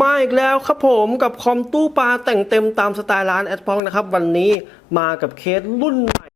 มาอีกแล้วครับผมกับคอมตู้ปลาแต่งเต็มตามสไตล์ร้านแอดพองนะครับ วันนี้มากับเคสรุ่นใหม่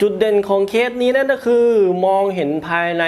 จุดเด่นของเคสนี้นั่นก็คือ มองเห็นภายใน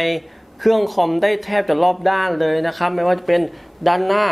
เครื่องคอมได้แทบจะรอบด้านเลยนะครับ ไม่ว่าจะเป็นด้านหน้า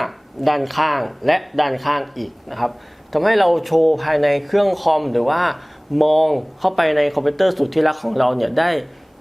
ด้านข้างและด้านข้างอีกนะครับทำให้เราโชว์ภายในเครื่องคอมหรือว่ามองเข้าไปในคอมพิวเตอร์สุดที่รักของเราเนี่ยได้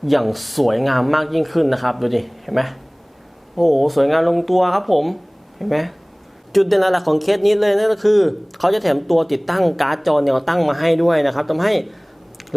อย่างสวยงามมากยิ่งขึ้นนะครับดูดิเห็นไหมโอ้โหสวยงามลงตัวครับผมเห็นไหมจุดเด่นหลักของเคสนี้เลยนั่นก็คือ เขาจะแถมตัวติดตั้งการ์ดจอแนวตั้งมาให้ด้วยนะครับทำให้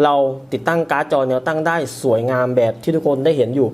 เราติดตั้งการ์ดจอแนวตั้งได้สวยงามแบบที่ทุกคนได้เห็นอยู่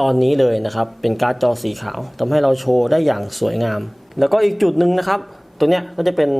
ตอนนี้เลยนะครับ เป็นการ์ดจอสีขาวทำให้เราโชว์ได้อย่างสวยงาม แล้วก็อีกจุดหนึ่งนะครับ ตัวเนี้ยก็จะเป็น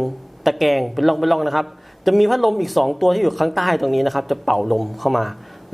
ตะแกรงเป็นร่องเป็นร่องนะครับ จะมีพัดลมอีก 2 ตัวที่อยู่ข้างใต้ตรงนี้นะครับ จะเป่าลมเข้ามา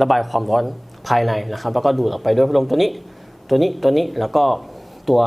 ระบายความร้อน ภายในนะครับ แล้วก็ดูดออกไปด้วยพัดลมตัวนี้ ตัวนี้ตัวนี้แล้วก็ตัว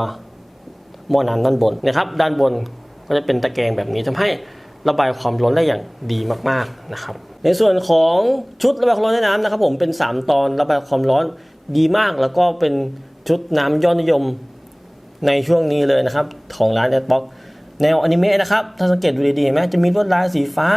หม้อน้ำด้านบนนะครับ ด้านบนก็จะเป็นตะแกรงแบบนี้ทำให้ระบายความร้อนได้อย่างดีมากๆนะครับ ในส่วนของชุดระบายความร้อนในน้ำนะครับผมเป็น 3 ตอนระบายความร้อนดีมาก แล้วก็เป็นชุดน้ำยอดนิยมในช่วงนี้เลยนะครับ ของร้านแอดบ็อกแนวอนิเมะนะครับ ถ้าสังเกตดูดีๆไหมจะมีลวดลายสีฟ้า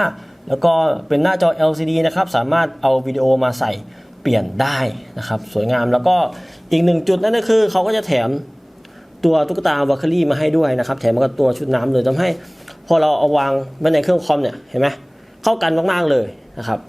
แล้วก็เป็นหน้าจอ LCD นะครับ สามารถเอาวิดีโอมาใส่ เปลี่ยนได้นะครับ สวยงามแล้วก็อีกหนึ่งจุดนั่นก็คือเขาก็จะแถมตัวตุ๊กตาวาคารี่มาให้ด้วยนะครับ แถมมากับตัวชุดน้ำเลยทำให้ พอเราเอาวางไว้ในเครื่องคอมเนี่ยเห็นไหมเข้ากันมากๆเลยนะครับ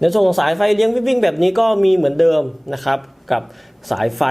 ในส่วนของสายไฟเลี้ยงวิ่งแบบนี้ก็มีเหมือนเดิมนะครับ กับสายไฟ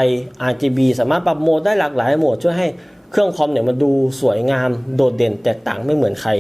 RGB สามารถปรับโหมดได้หลากหลายโหมดช่วยให้เครื่องคอมเนี่ยมันดูสวยงามโดดเด่นแตกต่างไม่เหมือนใคร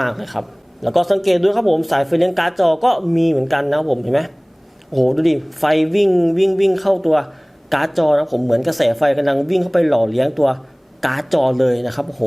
มากๆเลยครับแล้วก็สังเกตด้วยครับผมสายไฟเลี้ยงการ์ดจอก็มีเหมือนกันนะครับผมเห็นไหม โอ้โหดูดิไฟวิ่งวิ่งวิ่งเข้าตัวการ์ดจอนะผมเหมือนกระแสไฟกำลังวิ่งเข้าไปหล่อเลี้ยงตัวการ์ดจอเลยนะครับโอ้โห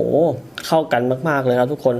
เข้ากันมากๆเลยครับทุกคน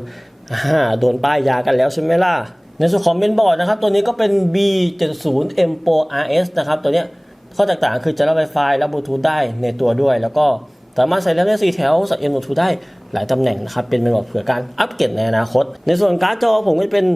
อ่าโดนป้ายยากันแล้วใช่ไหมล่ะ ในส่วนของเมนบอร์ดนะครับ ตัวนี้ก็เป็น B70 M Pro RS นะครับ ตัวเนี้ยข้อแตกต่างคือจะรับ Wi-Fi และบลูทูธได้ในตัวด้วย แล้วก็สามารถใส่แรมได้4แถวใส่ M บลูทูธได้หลายตำแหน่งนะครับ เป็นเมนบอร์ดเผื่อการอัปเกรดในอนาคต ในส่วนการ์ดจอผมก็จะเป็น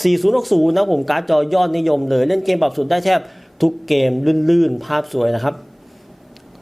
4060นะผมการ์ดจอยอดนิยมเลย เล่นเกมปรับสุดได้แทบทุกเกมลื่นๆ ภาพสวยนะครับ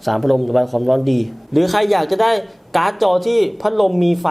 สามพัดลมระบายความร้อนดี หรือใครอยากจะได้การ์ดจอที่พัดลมมีไฟ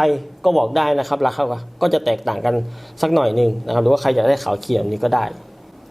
ก็บอกได้นะครับราคาก็จะแตกต่างกันสักหน่อยหนึ่งนะครับหรือว่าใครอยากได้ขาวเขียวนี้ก็ได้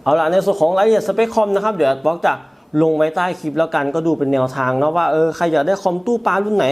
เอาล่ะในส่วนของรายละเอียดสเปคคอมนะครับเดี๋ยวบล็อกจะลงไว้ใต้คลิปแล้วกันก็ดูเป็นแนวทางเนาะว่าเออใครอยากได้คอมตู้ปลารุ่นไหน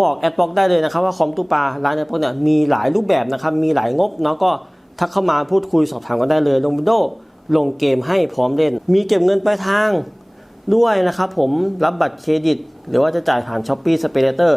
บอกแอดบล็อกได้เลยนะครับว่าคอมตู้ปลาร้านแอดบล็อกเนี่ยมีหลายรูปแบบนะครับมีหลายงบเนาะก็ ทักเข้ามาพูดคุยสอบถามกันได้เลยลงวิดีโดลงเกมให้พร้อมเล่น มีเก็บเงินปลายทางด้วยนะครับผมรับบัตรเครดิต หรือว่าจะจ่ายผ่าน s h อ p e e s p a y l a t e r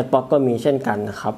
a d b l o k ก็มีเช่นกันนะครับ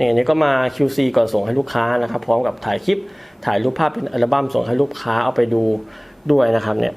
นี่ยนี้ก็มา QC ก่อนส่งให้ลูกค้านะครับ พร้อมกับถ่ายคลิปถ่ายรูปภาพเป็นอัลบั้มส่งให้ลูกค้าเอาไปดูด้วยนะครับเนี่ย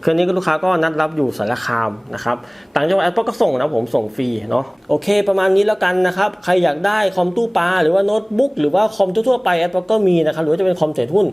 เครื่องนี้ก็ลูกค้าก็นัดรับอยู่สารคามนะครับต่างจังหวัดแอดก็ส่งนะผมส่งฟรีเนาะโอเค ประมาณนี้แล้วกันนะครับ ใครอยากได้คอมตู้ปลาหรือว่าโน้ตบุ๊กหรือว่าคอมทั่วไปแอดก็มีนะครับ หรือว่าจะเป็นคอมเทรดหุ้น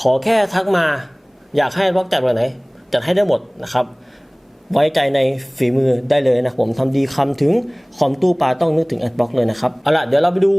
ขอแค่ทักมาอยากให้แอดจัดวันไหน จัดให้ได้หมดนะครับไว้ใจในฝีมือได้เลยนะผมทำดีคำถึงคอมตู้ปลาต้องนึกถึงแอดบล็อกเลยนะครับเอาล่ะเดี๋ยวเราไปดู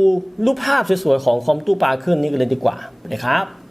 รูปภาพสวยๆของคอมตู้ปลาเครื่องนี้กันเลยดีกว่าเลยครับ